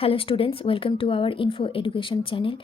Hello students welcome to our info education channel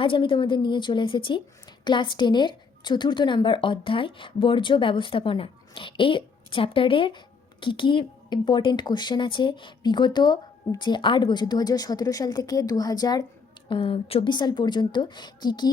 আজ আমি তোমাদের নিয়ে চলে এসেছি ক্লাস টেনের চতুর্থ নাম্বার অধ্যায়, বর্জ্য ব্যবস্থাপনা। এই চ্যাপ্টারের কী কী ইম্পর্টেন্ট কোশ্চেন আছে? বিগত যে আট বছর দু সতেরো সাল থেকে দু হাজার চব্বিশ সাল পর্যন্ত কী কী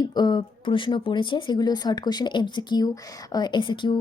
প্রশ্ন পড়েছে, সেগুলো শর্ট কোশ্চেন এমসিকিউ এসএকিউ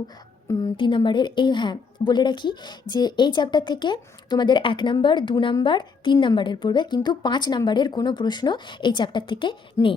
তিন নম্বরের এই হ্যাঁ বলে রাখি যে এই চ্যাপ্টার থেকে তোমাদের এক নাম্বার দু নাম্বার তিন নাম্বারের পড়বে, কিন্তু পাঁচ নাম্বারের কোনো প্রশ্ন এই চ্যাপ্টার থেকে নেই।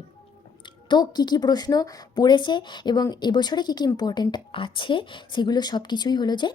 তো কী কী প্রশ্ন পড়েছে এবং এবছরে কী কী ইম্পর্ট্যান্ট আছে সেগুলো সব কিছুই হলো যে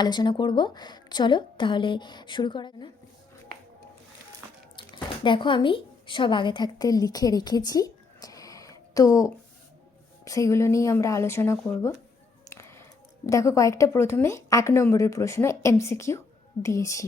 আলোচনা করব। চলো তাহলে শুরু করা না দেখো আমি সব আগে থাকতে লিখে রেখেছি। তো সেইগুলো নিয়ে আমরা আলোচনা করব। দেখো কয়েকটা, প্রথমে এক নম্বরের প্রশ্ন এমসিকিউ দিয়েছি।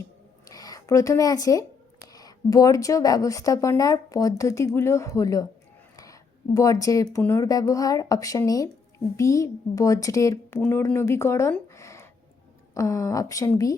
প্রথমে আছে, বর্জ্য ব্যবস্থাপনার পদ্ধতিগুলো হলো বর্জ্যের পুনর্ব্যবহার অপশান এ বি বজ্রের পুনর্নবীকরণ অপশান বি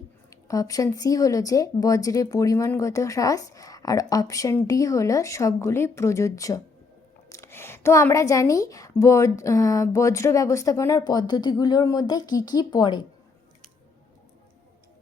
অপশান সি হলো যে বজ্রের পরিমাণগত হ্রাস, আর অপশান ডি হলো সবগুলি প্রযোজ্য। তো আমরা জানি বজ- বজ্র ব্যবস্থাপনার পদ্ধতিগুলোর মধ্যে কি কি পড়ে।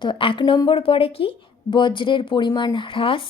তো এক নম্বর পড়ে কি? বজ্রের পরিমাণ হ্রাস,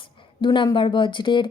দু নম্বর বজ্রের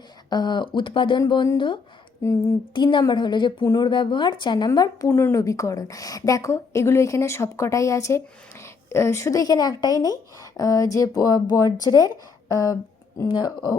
উৎপাদন বন্ধ তিন নম্বর হলো যে পুনর্ব্যবহার, চার নম্বর পুনর্নবীকরণ। দেখো, এগুলো এখানে সবকটাই আছে। শুধু এখানে একটাই নেই যে বজ্রের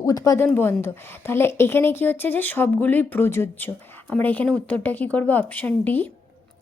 উৎপাদন বন্ধ। তাহলে এখানে কি হচ্ছে যে সবগুলোই প্রযোজ্য। আমরা এখানে উত্তরটা কি করব? অপশান ডি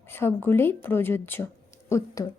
সবগুলোই প্রযোজ্য উত্তর।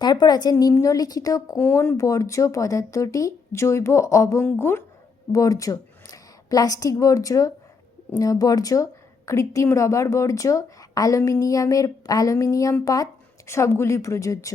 তারপর আছে নিম্নলিখিত কোন বর্জ্য পদার্থটি জৈব অবঙ্গুর বর্জ্য? প্লাস্টিক বর্জ্য বর্জ্য, কৃত্রিম রবার বর্জ্য, অ্যালুমিনিয়ামের, অ্যালুমিনিয়াম পাত সবগুলি প্রযোজ্য।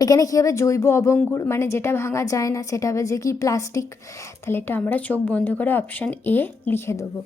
এখানে কী হবে জৈব অবঙ্গুর মানে যেটা ভাঙা যায় না, সেটা হবে যে কি প্লাস্টিক। তাহলে এটা আমরা চোখ বন্ধ করে অপশান এ লিখে দেবো।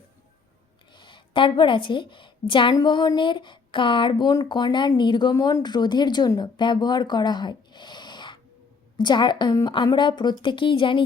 তারপর আছে, যানবাহনের কার্বন কণার নির্গমন রোধের জন্য ব্যবহার করা হয়। যার আমরা প্রত্যেকেই জানি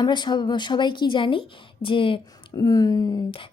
আমরা সব, সবাই কি জানি যে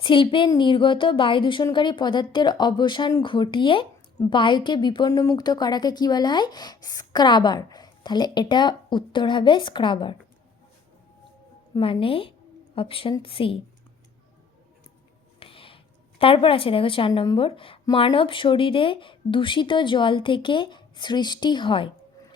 শিল্পের নির্গত বায়ু দূষণকারী পদার্থের অবসান ঘটিয়ে বায়ুকে বিপন্নমুক্ত করাকে কি বলা হয়? স্ক্রাবার। তাহলে এটা উত্তর হবে স্ক্রাবার। মানে অপশন সি। তারপর আছে দেখো চার নম্বর। মানব শরীরে দূষিত জল থেকে সৃষ্টি হয়।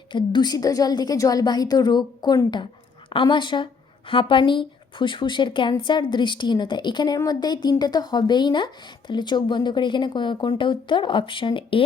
তো দূষিত জল থেকে জলবাহিত রোগ কোনটা? আমাশা হাঁপানি ফুসফুসের ক্যান্সার, দৃষ্টিহীনতা। এখানের মধ্যে এই তিনটা তো হবেই না। তাহলে চোখ বন্ধ করে এখানে কোনটা উত্তর? অপশান এ,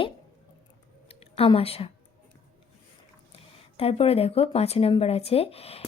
আমাশা। তারপরে দেখো, পাঁচ নম্বর আছে।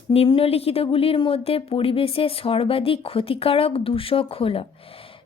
নিম্নলিখিতগুলির মধ্যে পরিবেশে সর্বাধিক ক্ষতিকারক দূষক হলো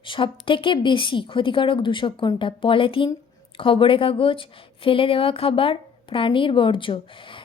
সব থেকে বেশি ক্ষতিকারক দূষক কোনটা? পলিথিন, খবরের কাগজ, ফেলে দেওয়া খাবার, প্রাণীর বর্জ্য।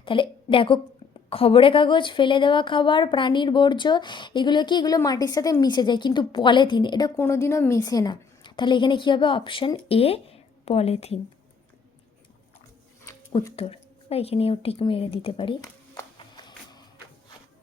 তাহলে দেখো খবরের কাগজ, ফেলে দেওয়া খাবার, প্রাণীর বর্জ্য, এগুলো কি, এগুলো মাটির সাথে মিশে যায়। কিন্তু পলিথিন, এটা কোনোদিনও মেশে না। তাহলে এখানে কী হবে? Option A polythene. উত্তর। বা এখানেও টিক মেরে দিতে পারি।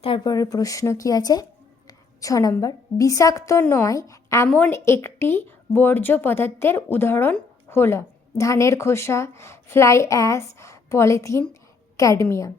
তারপরের প্রশ্ন কি আছে? ছ নম্বর। বিষাক্ত নয়, এমন একটি বর্জ্য পদার্থের উদাহরণ হলো ধানের খোসা, ফ্লাই অ্যাশ, পলিথিন, ক্যাডমিয়াম।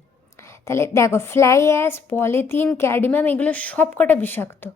তাহলে দেখো ফ্লাই অ্যাশ পলিথিন ক্যাডমিয়াম এগুলো সব কটা বিষাক্ত।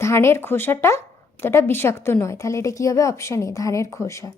ধানের খোসাটা তোটা বিষাক্ত নয়। তাহলে এটা কী হবে? অপশানে ধানের খোসা।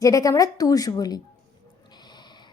যেটাকে আমরা তুষ বলি।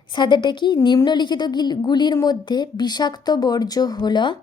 সাদাটা কি? নিম্নলিখিত গিল- গুলির মধ্যে বিষাক্ত বর্জ্য হল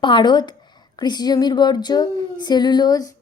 পারদ, কৃষিজমির বর্জ্য সেলুলোজ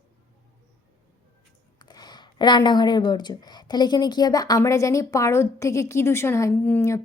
রান্নাঘরের বর্জ্য। তাহলে এখানে কী হবে? আমরা জানি পারদ থেকে কী দূষণ হয়।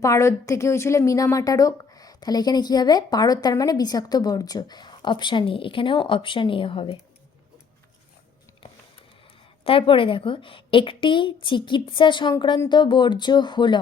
পারদ থেকে হয়েছিল মিনামাটা রোগ। তাহলে এখানে কী হবে? পারদ তার মানে বিষাক্ত বর্জ্য। অপশান এ এখানেও অপশান এ হবে। তারপরে দেখো, একটি চিকিৎসা সংক্রান্ত বর্জ্য হল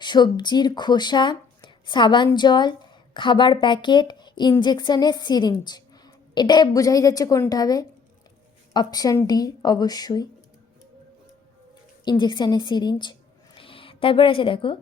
সবজির খোসা, সাবান জল, খাবার প্যাকেট ইঞ্জেকশনের সিরিঞ্জ এটা বোঝাই যাচ্ছে কোনটা হবে? অপশান ডি অবশ্যই। ইঞ্জেকশনের সিরিঞ্জ তারপর আছে দেখো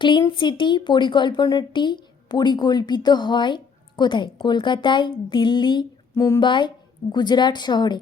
ক্লিন সিটি পরিকল্পনাটি পরিকল্পিত হয় কোথায়? কলকাতায়, দিল্লি, মুম্বাই, গুজরাট শহরে।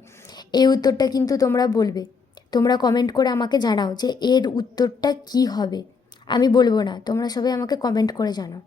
এই উত্তরটা কিন্তু তোমরা বলবে। তোমরা কমেন্ট করে আমাকে জানাও যে এর উত্তরটা কি হবে। আমি বলব না, তোমরা সবাই আমাকে কমেন্ট করে জানাও।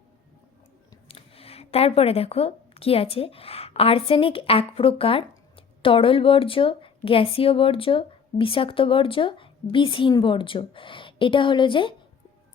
তারপরে দেখো কি আছে? আর্সেনিক এক প্রকার, তরল বর্জ্য, গ্যাসীয় বর্জ্য, বিষাক্ত বর্জ্য বিষহীন বর্জ্য। এটা হলো যে,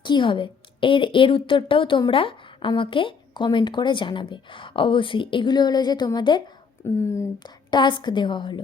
কি হবে? এর এর উত্তরটাও তোমরা আমাকে কমেন্ট করে জানাবে। অবশ্যই এগুলো হলো যে তোমাদের টাস্ক দেওয়া হলো।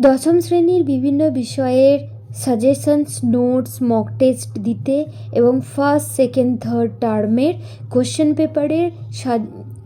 দশম শ্রেণির বিভিন্ন বিষয়ের সাজেশনস নোটস মক টেস্ট দিতে এবং ফার্স্ট সেকেন্ড থার্ড টার্মের কোশ্চেন পেপারের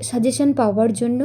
সাজেশন পাওয়ার জন্য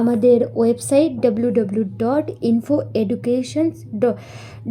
আমাদের website W W dot info educations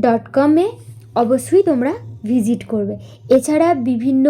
dot কমে অবশ্যই তোমরা ভিজিট করবে। এছাড়া বিভিন্ন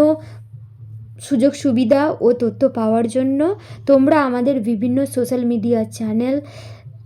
সুযোগ সুবিধা ও তথ্য পাওয়ার জন্য তোমরা আমাদের বিভিন্ন social media channel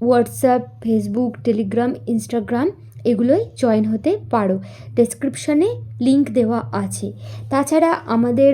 WhatsApp Facebook Telegram Instagram এগুলোই জয়েন হতে পারো। ডেসক্রিপশনে লিংক দেওয়া আছে। তাছাড়া আমাদের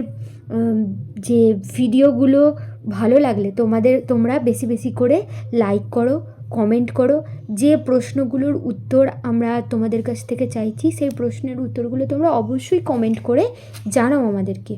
যে ভিডিওগুলো ভালো লাগলে তোমাদের, তোমরা বেশি বেশি করে লাইক করো কমেন্ট করো। যে প্রশ্নগুলোর উত্তর আমরা তোমাদের কাছ থেকে চাইছি, সেই প্রশ্নের উত্তরগুলো তোমরা অবশ্যই কমেন্ট করে জানাও আমাদেরকে।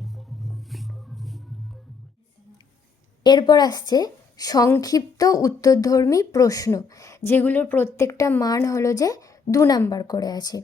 এরপর আসছে সংক্ষিপ্ত উত্তরধর্মী প্রশ্ন, যেগুলোর প্রত্যেকটা মান হলো যে দু নাম্বার করে আছে।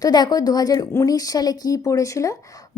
তো দেখো, দু হাজার উনিশ সালে কি পড়েছিল?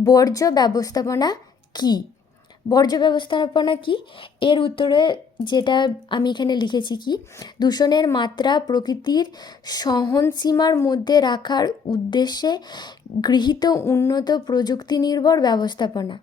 বর্জ্য ব্যবস্থাপনা কি? বর্জ্য ব্যবস্থাপনা কি? এর উত্তরে যেটা আমি এখানে লিখেছি কি? দূষণের মাত্রা প্রকৃতির সহনসীমার মধ্যে রাখার উদ্দেশ্যে গৃহীত উন্নত প্রযুক্তি নির্ভর ব্যবস্থাপনা,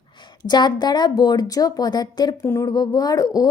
যার দ্বারা বর্জ্য পদার্থের পুনর্ব্যবহার ও,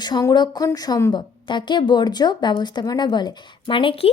সংরক্ষণ সম্ভব। তাকে বর্জ্য ব্যবস্থাপনা বলে। মানে কি?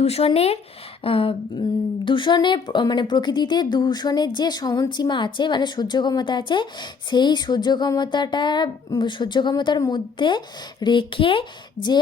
দূষণের দূষণের মানে প্রকৃতিতে দূষণের যে সহনসীমা আছে মানে সহ্য ক্ষমতা আছে, সেই সহ্য ক্ষমতাটা সহ্য ক্ষমতার মধ্যে রেখে যে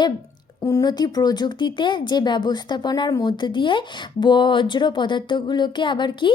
উন্নতি প্রযুক্তিতে যে ব্যবস্থাপনার মধ্য দিয়ে বজ্র পদার্থগুলোকে আবার কি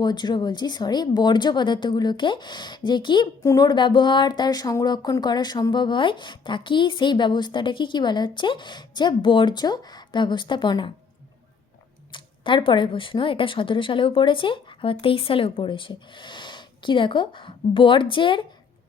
বজ্র বলছি সরি বর্জ্য পদার্থগুলোকে যে কি পুনর্ব্যবহার, তার সংরক্ষণ করা সম্ভব হয় তাকে সেই ব্যবস্থাটাকে কি বলা হচ্ছে, যে বর্জ্য ব্যবস্থাপনা। তারপরের প্রশ্ন, এটা সতেরো সালেও পড়েছে, আবার তেইশ সালেও পড়েছে। কি দেখো, বর্জ্যের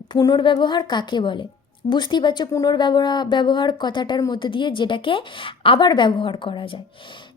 পুনর্ব্যবহার কাকে বলে? বুঝতেই পারছ পুনর্ব্যবহার ব্যবহার কথাটার মধ্যে দিয়ে যেটাকে আবার ব্যবহার করা যায়।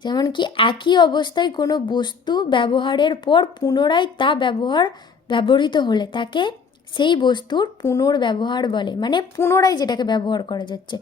যেমন কি, একই অবস্থায় কোনো বস্তু ব্যবহারের পর পুনরায় তা ব্যবহার, ব্যবহৃত হলে তাকে সেই বস্তুর পুনর্ব্যবহার বলে। মানে পুনরায় যেটাকে ব্যবহার করা যাচ্ছে।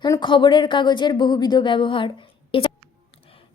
যেমন খবরের কাগজের বহুবিধ ব্যবহার।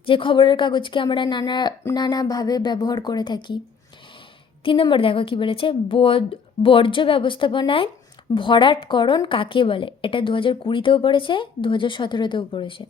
যে খবরের কাগজকে আমরা নানা, নানাভাবে ব্যবহার করে থাকি। তিন নম্বর দেখো কী বলেছে? বর্জ্য ব্যবস্থাপনায় ভরাটকরণ কাকে বলে? এটা দু হাজার কুড়িতেও পড়েছে দু হাজার সতেরোতেও পড়েছে।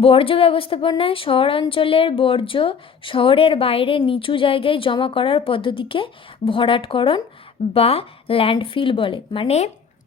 বর্জ্য ব্যবস্থাপনায় শহরাঞ্চলের বর্জ্য শহরের বাইরে নিচু জায়গায় জমা করার পদ্ধতিকে ভরাটকরণ বা ল্যান্ডফিল বলে। মানে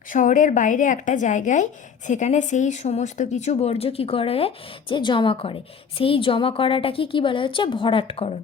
শহরের বাইরে একটা জায়গায় সেখানে সেই সমস্ত কিছু বর্জ্য কী করে? যে জমা করে। সেই জমা করাটাকে কী বলা হচ্ছে? ভরাটকরণ।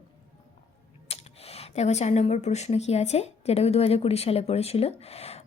দেখো, চার নম্বর প্রশ্ন কী আছে? যেটা দু হাজার কুড়ি সালে পড়েছিল।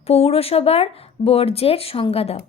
পৌরসভার বর্জ্যের সংজ্ঞা দাও।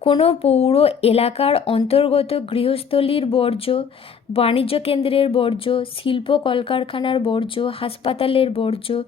কোনো পৌর এলাকার অন্তর্গত গৃহস্থলীর বর্জ্য, বাণিজ্য কেন্দ্রের বর্জ্য, শিল্প কলকারখানার বর্জ্য, হাসপাতালের বর্জ্য,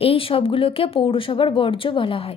এই সবগুলোকে পৌরসভার বর্জ্য বলা হয়।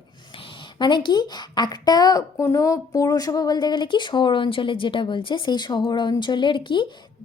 মানে কি একটা কোনো পৌরসভা বলতে গেলে কি শহর অঞ্চলের যেটা বলছে, সেই শহর অঞ্চলের কি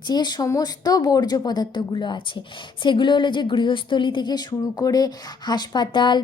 যে সমস্ত বর্জ্য পদার্থগুলো আছে, সেগুলো হলো যে গৃহস্থলী থেকে শুরু করে হাসপাতাল,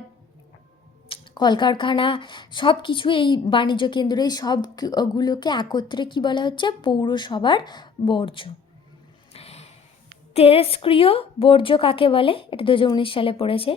কলকারখানা, সব কিছু এই বাণিজ্য কেন্দ্র, এই সবগুলোকে একত্রে কি বলা হচ্ছে? পৌরসভার বর্জ্য। তেজস্ক্রিয় বর্জ্য কাকে বলে? এটা দু হাজার উনিশ সালে পড়েছে।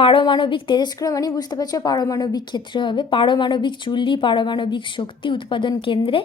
পারমাণবিক তেজস্ক্রিয় মানে বুঝতে পারছ পারমাণবিক ক্ষেত্রে হবে। পারমাণবিক চুল্লি, পারমাণবিক শক্তি উৎপাদন কেন্দ্রে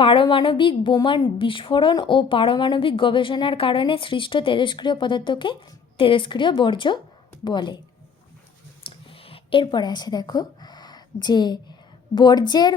পারমাণবিক বোমান বিস্ফোরণ ও পারমাণবিক গবেষণার কারণে সৃষ্ট তেজস্ক্রিয় পদার্থকে তেজস্ক্রিয় বর্জ্য বলে। এরপরে আছে দেখো যে বর্জ্যের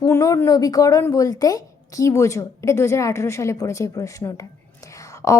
পুনর্নবীকরণ বলতে কি বোঝো? এটা দু হাজার আঠেরো সালে পড়েছে এই প্রশ্নটা।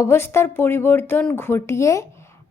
অবস্থার পরিবর্তন ঘটিয়ে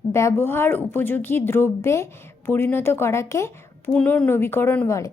ব্যবহার উপযোগী দ্রব্যে পরিণত করাকে পুনর্নবীকরণ বলে।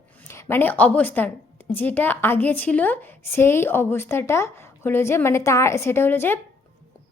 মানে অবস্থার যেটা আগে ছিল, সেই অবস্থাটা হলো যে মানে তার সেটা হলো যে,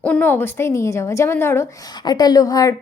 অন্য অবস্থায় নিয়ে যাওয়া। যেমন ধরো, একটা লোহার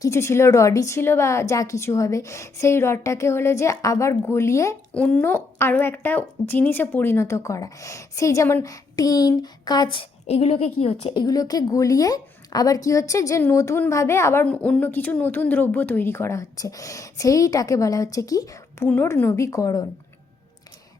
কিছু ছিল, রডই ছিল বা যা কিছু হবে, সেই রডটাকে হলো যে, আবার গলিয়ে অন্য আরও একটা জিনিসে পরিণত করা। সেই যেমন টিন, কাঁচ, এগুলোকে কি হচ্ছে? এগুলোকে গলিয়ে আবার কি হচ্ছে যে নতুনভাবে আবার অন্য কিছু নতুন দ্রব্য তৈরি করা হচ্ছে। সেইটাকে বলা হচ্ছে কি? পুনর্নবীকরণ।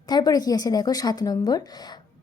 তারপরে কি আছে দেখো? সাত নম্বর।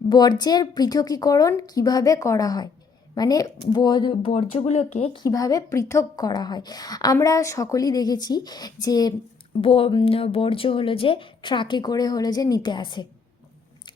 বর্জ্যের পৃথকীকরণ কীভাবে করা হয়? মানে বর- বর্জ্যগুলোকে কীভাবে পৃথক করা হয়? আমরা সকলেই দেখেছি যে বর্জ্য হলো যে ট্রাকে করে হলো যে নিতে আসে।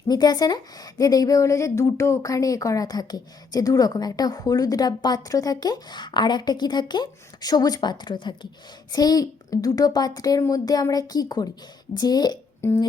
নিতে আসে না? যে দেখবে হলো যে দুটো ওখানে এ করা থাকে, যে দু রকম। একটা হলুদ ডাব পাত্র থাকে আর একটা কি থাকে? সবুজ পাত্র থাকে। সেই দুটো পাত্রের মধ্যে আমরা কি করি? যে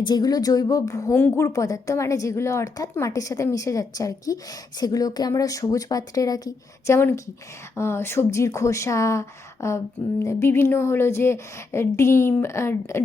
যেগুলো জৈব ভঙ্গুর পদার্থ মানে যেগুলো অর্থাৎ মাটির সাথে মিশে যাচ্ছে আর কি, সেগুলোকে আমরা সবুজ পাত্রে রাখি। যেমন কি সবজির খোসা বিভিন্ন হলো যে ডিম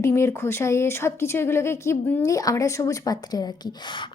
ডিমের খোসা, এ সব কিছু এগুলোকে কি আমরা সবুজ পাত্রে রাখি।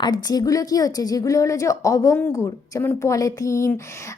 আর যেগুলো কি হচ্ছে, যেগুলো হলো যে অবঙ্গুর যেমন পলিথিন,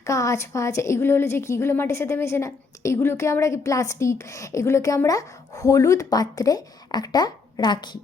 কাঁচ ফাচ, এগুলো হলো যে কীগুলো মাটির সাথে মেশে না। এগুলোকে আমরা কি প্লাস্টিক, এগুলোকে আমরা হলুদ পাত্রে একটা রাখি।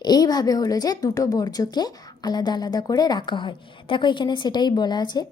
এইভাবে হলো যে দুটো বর্জ্যকে আলাদা আলাদা করে রাখা হয়। দেখো এখানে সেটাই বলা আছে।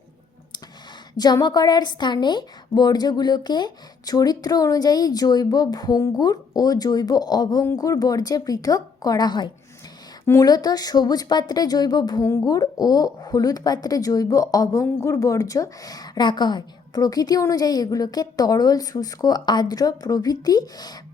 জমা করার স্থানে বর্জ্যগুলোকে চরিত্র অনুযায়ী জৈব ভঙ্গুর ও জৈব অভঙ্গুর বর্জ্যে পৃথক করা হয়। মূলত সবুজ পাত্রে জৈব ভঙ্গুর ও হলুদ পাত্রে জৈব অভঙ্গুর বর্জ্য রাখা হয়। প্রকৃতি অনুযায়ী এগুলোকে তরল, শুষ্ক, আর্দ্র প্রভৃতি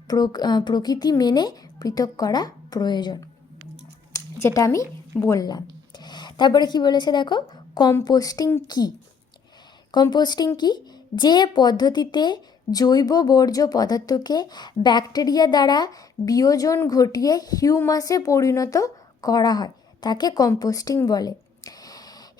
প্রক- প্রকৃতি মেনে পৃথক করা প্রয়োজন, যেটা আমি বললাম। তারপরে কি বলেছে দেখো? কম্পোস্টিং কী? কম্পোস্টিং কি? যে পদ্ধতিতে জৈব বর্জ্য পদার্থকে ব্যাকটেরিয়া দ্বারা বিয়োজন ঘটিয়ে হিউমাসে পরিণত করা হয়, তাকে কম্পোস্টিং বলে।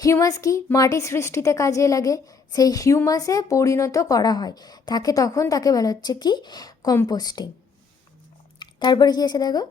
হিউমাস কি? মাটি সৃষ্টিতে কাজে লাগে, সেই হিউমাসে পরিণত করা হয়, তাকে তখন তাকে বলা হচ্ছে কি? কম্পোস্টিং। তারপরে কি আছে দেখো?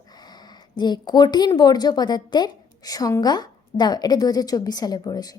যে কঠিন বর্জ্য পদার্থের সংজ্ঞা দাও এটা দু হাজার চব্বিশ সালে পড়েছে।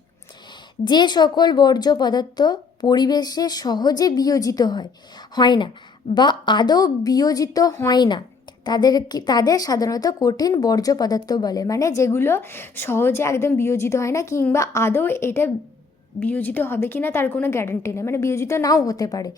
যে সকল বর্জ্য পদার্থ পরিবেশে সহজে বিয়োজিত হয় হয় না বা আদৌ বিয়োজিত হয় না, তাদের তাদের সাধারণত কঠিন বর্জ্য পদার্থ বলে। মানে যেগুলো সহজে একদম বিয়োজিত হয় না কিংবা আদৌ এটা বিয়োজিত হবে কি না তার কোনো গ্যারান্টি নেই। মানে বিয়োজিত নাও হতে পারে।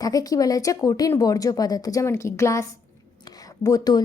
তাকে কি বলা হচ্ছে? কঠিন বর্জ্য পদার্থ, যেমন কি গ্লাস বোতল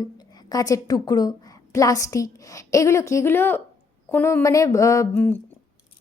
কাচের টুকরো প্লাস্টিক এগুলো কি? এগুলো কোনো মানে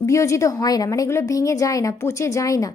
বিয়োজিত হয় না মানে এগুলো ভেঙে যায় না, পচে যায় না।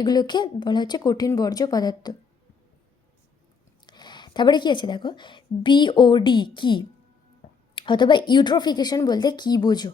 এগুলোকে বলা হচ্ছে কঠিন বর্জ্য পদার্থ। তারপরে কি আছে দেখো? বিওডি কি? অথবা ইউট্রোফিকেশন বলতে কি বোঝো?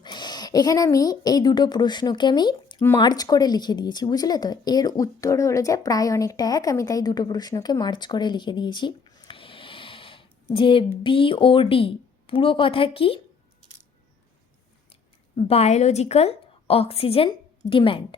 এখানে আমি এই দুটো প্রশ্নকে আমি মার্চ করে লিখে দিয়েছি, বুঝলে তো? এর উত্তর হলো যে প্রায় অনেকটা এক, আমি তাই দুটো প্রশ্নকে মার্চ করে লিখে দিয়েছি। যে বিওডি পুরো কথা কি? বায়োলজিক্যাল অক্সিজেন ডিম্যান্ড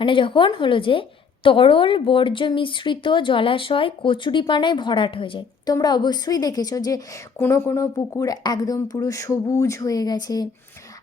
মানে যখন হলো যে তরল বর্জ্য মিশ্রিত জলাশয় কচুরিপানায় ভরাট হয়ে যায়। তোমরা অবশ্যই দেখেছ যে কোনো কোনো পুকুর একদম পুরো সবুজ হয়ে গেছে,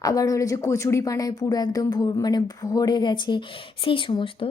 আবার হলো যে কচুরিপানায় পুরো একদম মানে ভরে গেছে, সেই সমস্ত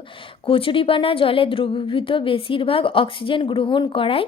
কচুরিপানা জলে দ্রবীভূত বেশিরভাগ অক্সিজেন গ্রহণ করায়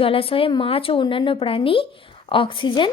জলাশয়ে মাছ ও অন্যান্য প্রাণী অক্সিজেন,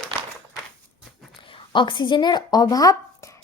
অক্সিজেনের অভাব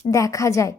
দেখা যায়।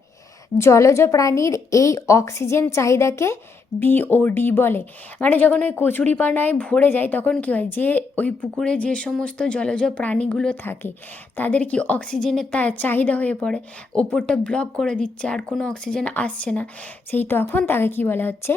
জলজ প্রাণীর এই অক্সিজেন চাহিদাকে বিওডি বলে। মানে যখন ওই কচুরিপানায় ভরে যায়, তখন কী হয়? যে ওই পুকুরে যে সমস্ত জলজ প্রাণীগুলো থাকে, তাদের কি অক্সিজেনের তা চাহিদা হয়ে পড়ে? ওপরটা ব্লক করে দিচ্ছে, আর কোনো অক্সিজেন আসছে না। সেই তখন তাকে কি বলা হচ্ছে?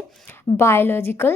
বায়োলজিক্যাল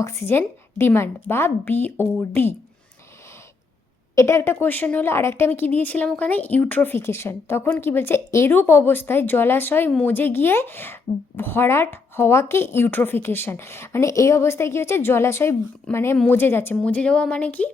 অক্সিজেন ডিমান্ড বা বিওডি এটা একটা কোশ্চেন হলো আর একটা আমি কি দিয়েছিলাম ওখানে? ইউট্রোফিকেশন তখন কি বলছে, এরূপ অবস্থায় জলাশয় মজে গিয়ে ভরাট হওয়াকে ইউট্রোফিকেশন মানে এই অবস্থায় কি হচ্ছে, জলাশয় মানে মজে যাচ্ছে। মজে যাওয়া মানে কি?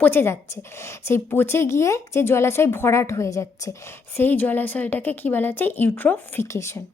পচে যাচ্ছে। সেই পচে গিয়ে যে জলাশয় ভরাট হয়ে যাচ্ছে, সেই জলাশয়টাকে কি বলা হচ্ছে? ইউট্রোফিকেশন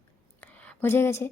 বোঝা গেছে?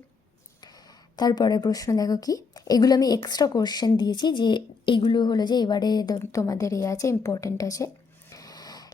তারপরের প্রশ্ন দেখো কি? এগুলো আমি এক্সট্রা কোশ্চেন দিয়েছি যে এইগুলো হলো যে এবারে তোমাদের এ আছে ইম্পর্ট্যান্ট আছে।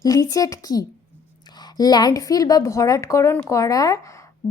লিচেট কি? ল্যান্ডফিল বা ভরাটকরণ করার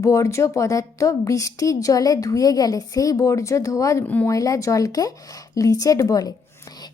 বর্জ্য পদার্থ বৃষ্টির জলে ধুয়ে গেলে সেই বর্জ্য ধোয়া ময়লা জলকে লিচেট বলে।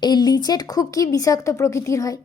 এই লিচেট খুব কি বিষাক্ত প্রকৃতির হয়?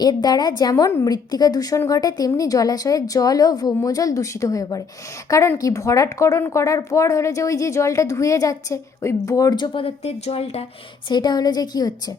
এর দ্বারা যেমন মৃত্তিকা দূষণ ঘটে, তেমনি জলাশয়ের জল ও ভৌমজল দূষিত হয়ে পড়ে। কারণ কি? ভরাটকরণ করার পর হলো যে ওই যে জলটা ধুয়ে যাচ্ছে, ওই বর্জ্য পদার্থের জলটা, সেটা হলো যে কি হচ্ছে?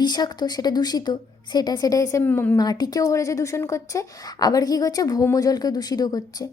বিষাক্ত, সেটা দূষিত, সেটা সেটা এসে মাটিকেও হলে যে দূষণ করছে, আবার কি করছে? ভৌমজলকে দূষিত করছে।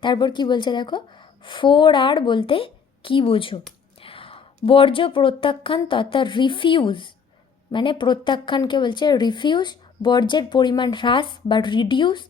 তারপর কি বলছে দেখো? ফোর আর বলতে কি বোঝো? বর্জ্য প্রত্যাখ্যান তথা রিফিউজ মানে প্রত্যাখ্যানকে বলছে রিফিউজ বর্জ্যের পরিমাণ হ্রাস বা রিডিউস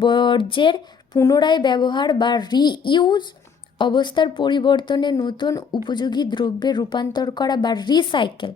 বর্জ্যের পুনরায় ব্যবহার বা রিইউজ অবস্থার পরিবর্তনে নতুন উপযোগী দ্রব্যে রূপান্তর করা বা রিসাইকেল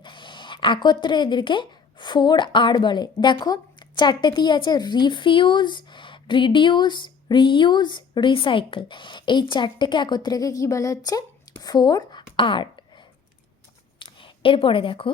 একত্রে এদেরকে ফোর আর বলে। দেখো, চারটেতেই আছে রিফিউজ রিডিউস রিইউজ রিসাইকেল এই চারটেকে একত্রেকে কী বলা হচ্ছে? ফোর আর এরপরে দেখো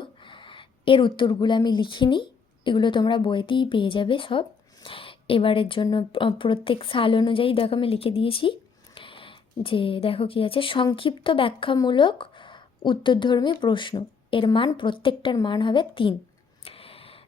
এর উত্তরগুলো আমি লিখিনি, এগুলো তোমরা বইতেই পেয়ে যাবে সব। এবারের জন্য প্রত্যেক সাল অনুযায়ী দেখো আমি লিখে দিয়েছি যে, দেখো কি আছে, সংক্ষিপ্ত ব্যাখ্যামূলক উত্তরধর্মী প্রশ্ন। এর মান, প্রত্যেকটার মান হবে তিন।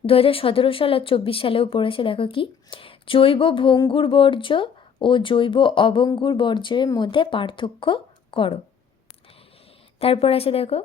দু হাজার সতেরো সাল আর চব্বিশ সালেও পড়েছে, দেখো কি? জৈব ভঙ্গুর বর্জ্য ও জৈব অবঙ্গুর বর্জ্যের মধ্যে পার্থক্য করো। তারপর আছে, দেখো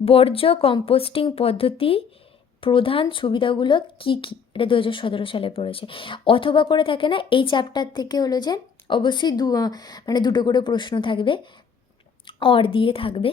বর্জ্য কম্পোস্টিং পদ্ধতি প্রধান সুবিধাগুলো কি কি? এটা দু হাজার সতেরো সালে পড়েছে। অথবা করে থাকে না, এই চ্যাপ্টার থেকে হলো যে অবশ্যই দু মানে দুটো করে প্রশ্ন থাকবে অর দিয়ে থাকবে।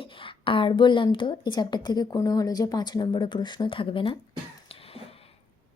আর বললাম তো, এই চ্যাপ্টার থেকে কোনো হলো যে পাঁচ নম্বরে প্রশ্ন থাকবে না।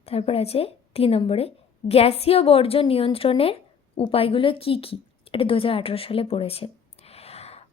তারপর আছে তিন নম্বরে, গ্যাসীয় বর্জ্য নিয়ন্ত্রণের উপায়গুলো কি কি? এটা দু হাজার আঠেরো সালে পড়েছে।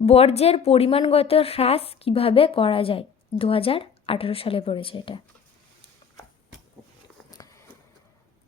বর্জ্যের পরিমাণগত হ্রাস কীভাবে করা যায়? দু হাজার আঠেরো সালে পড়েছে এটা।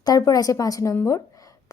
তারপর আছে পাঁচ নম্বর।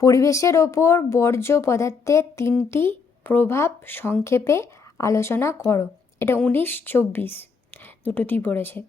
পরিবেশের ওপর বর্জ্য পদার্থের তিনটি প্রভাব সংক্ষেপে আলোচনা করো। এটা উনিশ, চব্বিশ। দুটোতেই পড়েছে।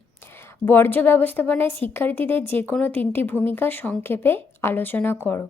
বর্জ্য ব্যবস্থাপনায় শিক্ষার্থীদের যে কোনো তিনটি ভূমিকা সংক্ষেপে আলোচনা করো।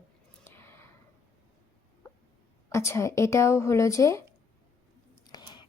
আচ্ছা এটাও হলো যে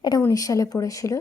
এটা উনিশ সালে পড়েছিল।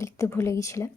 লিখতে ভুলে গেছিলাম।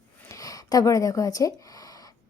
তারপরে দেখো আছে,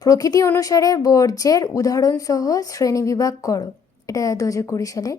প্রকৃতি অনুসারে বর্জ্যের উদাহরণসহ শ্রেণীবিভাগ করো। এটা দু হাজার কুড়ি সালে।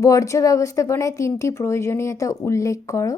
বর্জ্য ব্যবস্থাপনায় তিনটি প্রয়োজনীয়তা উল্লেখ করো।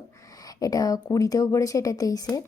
এটা কুড়িতেও পড়েছে, এটা তেইশে।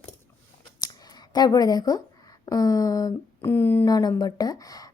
তারপরে দেখো ন নম্বরটা।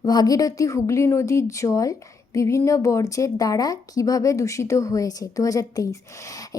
ভাগীরথী হুগলি নদীর জল বিভিন্ন বর্জ্যের দ্বারা কীভাবে দূষিত হয়েছে দু হাজার তেইশ।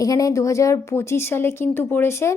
এখানে দু হাজার পঁচিশ সালে কিন্তু পড়েছে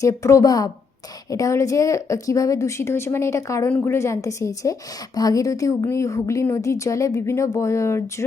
যে প্রভাব, এটা হলো যে কীভাবে দূষিত হয়েছে মানে এটা কারণগুলো জানতে চেয়েছে। ভাগীরথী হুগলি হুগলি নদীর জলে বিভিন্ন বর্জ্য,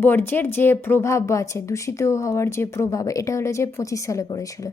বর্জ্যের যে প্রভাব আছে, দূষিত হওয়ার যে প্রভাব, এটা হলো যে পঁচিশ সালে পড়েছিল।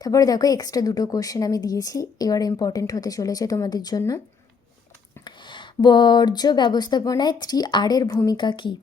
তারপরে দেখো এক্সট্রা দুটো কোশ্চেন আমি দিয়েছি, এবার ইম্পর্টেন্ট হতে চলেছে তোমাদের জন্য। বর্জ্য ব্যবস্থাপনায় থ্রি আর এর ভূমিকা কী?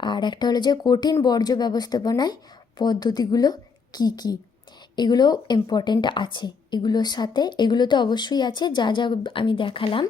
আর একটা হলো যে কঠিন বর্জ্য ব্যবস্থাপনায় পদ্ধতিগুলো কি কি? এগুলো ইম্পর্টেন্ট আছে। এগুলোর সাথে, এগুলো তো অবশ্যই আছে। যা যা আমি দেখালাম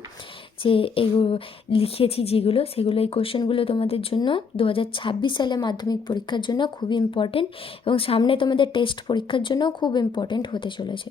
যে এগুলো লিখেছি যেগুলো, সেগুলো এই কোশ্চেনগুলো তোমাদের জন্য দু হাজার ছাব্বিশ সালে মাধ্যমিক পরীক্ষার জন্য খুবই ইম্পর্টেন্ট এবং সামনে তোমাদের টেস্ট পরীক্ষার জন্য খুব ইম্পর্টেন্ট হতে চলেছে।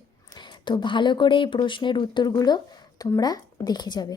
তো ভালো করে এই প্রশ্নের উত্তরগুলো তোমরা দেখে যাবে।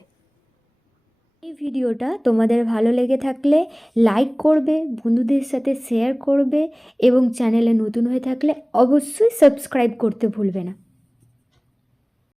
এই ভিডিওটা তোমাদের ভালো লেগে থাকলে লাইক করবে, বন্ধুদের সাথে শেয়ার করবে এবং চ্যানেলে নতুন হয়ে থাকলে অবশ্যই সাবস্ক্রাইব করতে ভুলবে না।